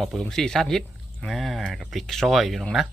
อเปิมซี่สั้นนิดนะกับพริกซอยพี่น้องนะ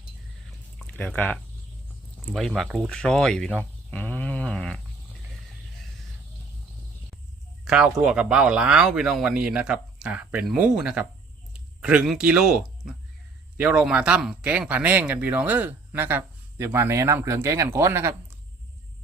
แล้วก็ใบหมะกรูดซอยพี่น้องอืมข้าวกลัวกับเบ้าล้าวพี่น้องวันนี้นะครับอะเป็นหมูนะครับครึ่งกิโล เดี๋ยวเรามาทำแกงผาแนงกันพี่น้องเออนะครับเดี๋ยวมาแนะนำเครื่องแกงกันก่อนนะครับ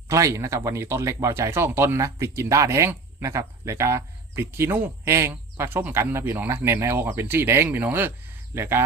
ใกล้นะครับ วันนี้ต้นเล็กเบาใจร่องต้นนะพริกจินดาแดงนะครับแล้วก็ พริกขี้หนูแห้งผสมกันนะพี่น้องนะเน้นให้ออกมาเป็นสีแดงพี่น้องเออแล้วก็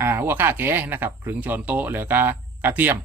อ่าหัวข้าแกนะครับครึ่งช้อนโต๊ะแล้วก็กระเทียม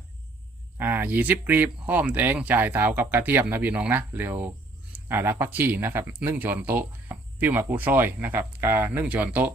อ่ายี่สิบกรีบหอมแดงจ่ายเท้ากับกระเทียมนะพี่น้องนะเร็วอ่ารักพักชีนะครับนึ่งช้อนโต๊ะปิ้วมะกรูดซอยนะครับกานึ่งช้อนโต๊ะ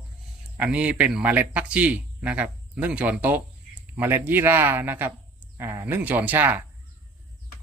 อันนี้เป็นเมล็ดพักชีนะครับนึ่งช้อนโต๊ะ เมล็ดยี่รานะครับอ่านึ่งช้อนชา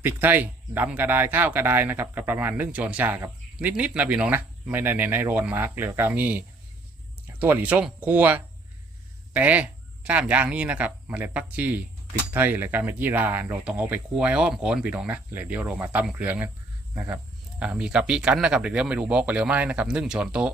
พริกไทยดำกระไดข้าวกระไดนะครับกับประมาณนึ่งช้อนชากับ นิดๆนะพี่น้องนะไม่ได้ในในโรนมากแล้วก็มีตัวหลีส่งครัว แต่สามอย่างนี้นะครับมเมล็ดพักชีพริกไทยแล้วก็เม็ดยี่ราเราต้องเอาไปคั่วให้อ้อมโคนพี่น้องนะแล้วเดี๋ยวเรามาตำเครื่องกันนะครับมีกะปิกันนะครับเดี๋ยวไม่รู้บอกกันแล้วไหมนะครับนึ่งช้อนโต๊ะ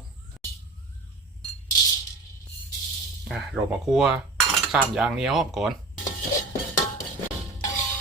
เรามาคั่วสามอย่างนี้หอมก่อน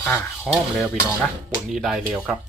อะหอมเร็วพี่น้องนะปุ่นนี้ได้เร็วครับ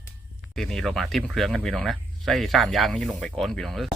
ทีนี้เรามาทิมเครื่องกันพี่น้องนะ ใส่สามยางนี้ลงไปก่อนพี่น้องเออ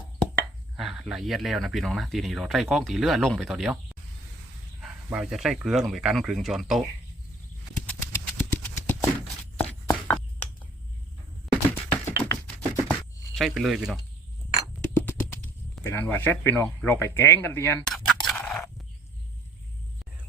อะละเอียดแล้วนะพี่น้องนะทีนี้เราใส่ก้องตีเลือดลงไปต่อเดียวบ่าวจะใส่เกลือลงไปกันครึ่งช้อนโต๊ะใส่ไปเลยพี่น้องเป็นอันว่าเสร็จพี่น้องเราไปแกงกันเรียน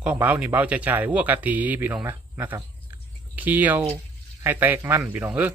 ข้องเบานี่เบาจะจ่ายหัวกะทิพี่น้องนะนะครับเคี่ยวให้แตกมันพี่น้องเออ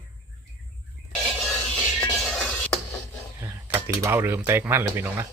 กะทิเบาเริ่มแตกมันเลยพี่น้องนะ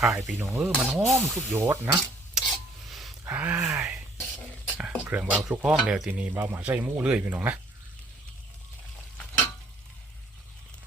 หายพี่น้องเออมันหอมทุกโยดนะหายเครื่องเบาทุกหอมแล้วทีนี้เบามาใส่หมูเลยพี่น้องนะ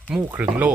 หมูครึ่งโล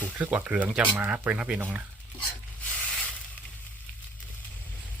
รู้สึกว่าเครื่องจะมาไปนะพี่น้องนะ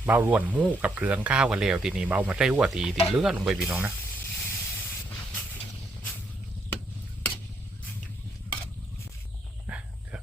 เบาล้วนหมูกับเครื่องข้าวกันแล้วทีนี้เบามาใส่หัวตีตีเลือดลงไปพี่น้องนะ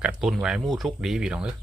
กระตุ้นไว้มูชุกดีพี่น้องเออ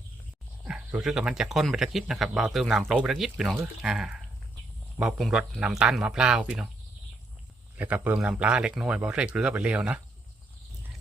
รู้สึกว่ามันจะข้นไปตะกิดนะครับเบาเติมน้ำโปรไปตะกิดพี่น้องเอออ่าเบาปรุงรสน้ำตาลมะพร้าวพี่น้องแล้วก็เพิ่มน้ำปลาเล็กน้อยเบาใส่เกลือไปแล้วนะ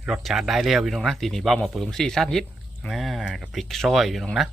รสชาติได้แล้วพี่น้องนะทีนี้เบามาเพิ่มซี่สั้นนิดนะกับพริกซอยพี่น้องนะ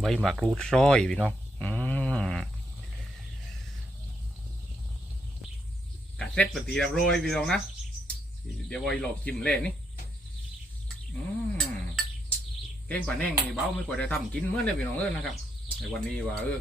ใบมะกรูดซอยพี่น้องอืมกะเซ็ตปฏิเรียบร้อยพี่น้องนะเดี๋ยวไว้หลบจิ้มเล่นี่อืม แกงป่าแน่งนี่เบ้าไม่กว่าได้ทำกินเมื่อเนี่ยพี่น้องเออนะครับในวันนี้ว่าเออ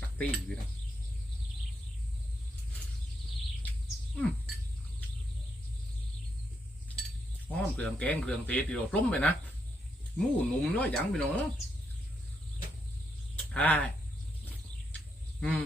สักตีพี่น้องอืมหอมเครื่องแกงเครื่องเทศที่เราต้มไปนะหมูหนุ่มน้อยอย่งไปหน่อยเนอใช่อืม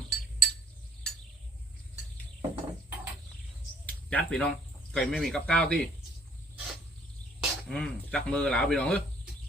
จัดพี่น้องไก่ไม่มีกับข้าวที่อืมจักมือหลาวพี่น้องเออ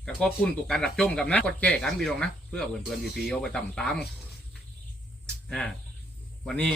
ก็ขอบคุณตุกการรับชมกับนะกดแก้กันพี่น้องนะเพื่อเพื่อนเพื่อนพี่ๆเอาไปตำตามอ่าวันนี้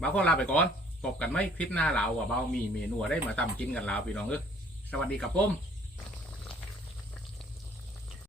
บ้าวขอลาไปก่อนพบกันไหมคลิปหน้าเราว่าเบามีเมนูได้มาตำกินกันลาวพี่น้องเออสวัสดีกับผม